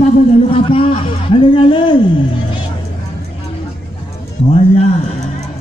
Bapak aling-aling. Oh.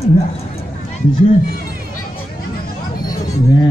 Enggak. Bisa. Ya.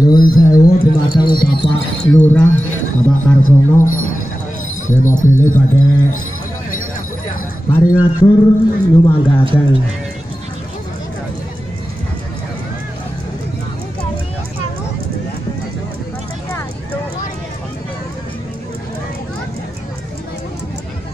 Nuwun sewu dumateng Bapak Lurah, Bapak Karsono. Ya mobilnya pada mari ngatur.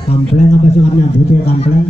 Kampleng apa sih namanya butuh kampleng?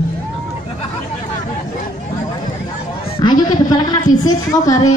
Ayo ke depan kena disit mau gare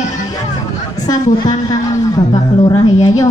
sambutan kang Bapak Ya. Lurah ya yo.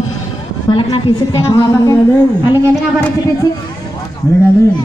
Balik na disit ya kang Apa Bapak. aling-aling? Aling-aling apa recit-recit? Aling-aling.